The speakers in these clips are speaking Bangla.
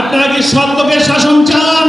আপনারা কি সত্যকে শাসন চান?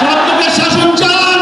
সত্যকে শাসন চান?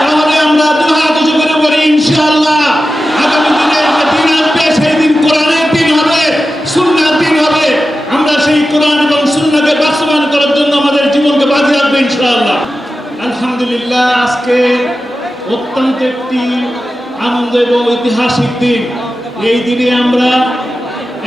তাহলে আমরা দুহাত উঁচু করে বলি, ইনশাআল্লাহ, আগামী দিনে যে দিন আসবে, সেই দিন কোরআনের দিন হবে, সুন্নার দিন হবে। আমরা সেই কোরআন এবং সুন্নাকে বাস্তবায়ন করার জন্য আমাদের জীবনকে বাজি রাখব, ইনশাআল্লাহ। আলহামদুলিল্লাহ, আজকে অত্যন্ত একটি আনন্দ এবং ঐতিহাসিক দিন। এই দিনে আমরা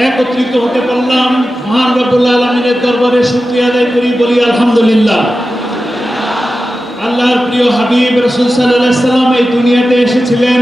একত্রিত হতে পারলাম। মহান রব্বুল আলমিনের দরবারে শুক্রিয়া আদায় করি, বলি আলহামদুলিল্লাহ। আল্লাহর প্রিয় হাবিব রসুল সাল্লাহ সাল্লাম এই দুনিয়াতে এসেছিলেন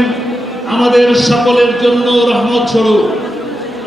আমাদের সকলের জন্য রহমত স্বরূপ।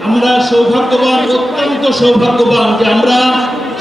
আমরা সৌভাগ্যবান, অত্যন্ত সৌভাগ্যবান যে আমরা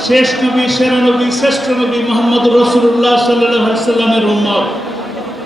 শেষ নবী, সেরা নবী, শ্রেষ্ঠ নবী মোহাম্মদ রসুল্লাহ সাল্লাহ সাল্লামের উম্মত।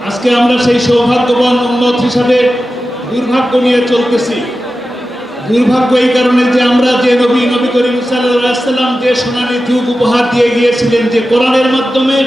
আজকে আমরা সেই সৌভাগ্যবান উম্মত হিসাবে দুর্ভাগ্য নিয়ে চলতেছি। দুর্ভাগ্য এই কারণে যে আমরা যে নবী নবী করিম সাল্লাম যে সোনালী যুগ উপহার দিয়ে গিয়েছিলেন যে কোরআনের মাধ্যমে,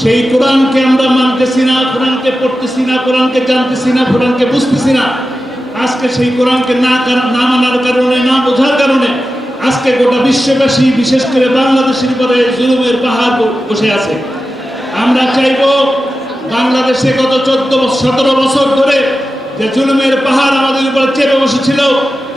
সেই কোরআনকে আমরা মানতেছি না, কোরআনকে পড়তেছি না, কোরআনকে জানতেছি না, কোরআনকে বুঝতেছি না। আজকে সেই কোরআনকে না না মানার কারণে, না বোঝার কারণে আজকে গোটা বিশ্ববাসী, বিশেষ করে বাংলাদেশের উপরে জুলুমের পাহাড় বসে আছে। আমরা চাইব বাংলাদেশে গত চোদ্দ সতেরো বছর ধরে যে জুলুমের পাহাড় আমাদের উপরে চেপে বসেছিল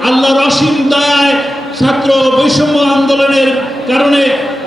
আল্লাহর অসীম দয়ায় ছাত্র বৈষম্য আন্দোলনের কারণে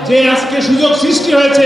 যে আজকে সুযোগ সৃষ্টি হয়েছে,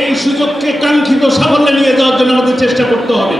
এই সুযোগকে কাঙ্ক্ষিত সাফল্যে নিয়ে যাওয়ার জন্য আমাদের চেষ্টা করতে হবে।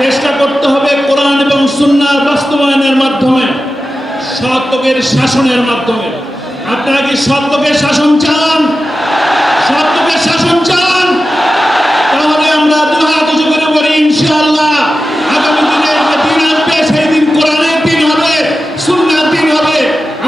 চেষ্টা করতে হবে কোরআন এবং সুন্নার বাস্তবায়নের মাধ্যমে সত্যকের শাসনের মাধ্যমে। আপনারা কি সত্যকের শাসন চান সত্যকের শাসন চান তাহলে আমরা দুহাত উঁচু করে বলি ইনশাআল্লাহ আগামী দিনে যে দিন আসবে সেই দিন কোরআনের দিন হবে সুন্নার দিন হবে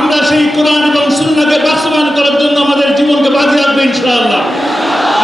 আমরা সেই কোরআন এবং সুন্নাকে বাস্তবায়ন করার জন্য আমাদের জীবনকে বাজি রাখব ইনশাআল্লাহ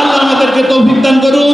আল্লাহ আমাদেরকে তৌফিক দান করুন।